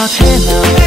not enough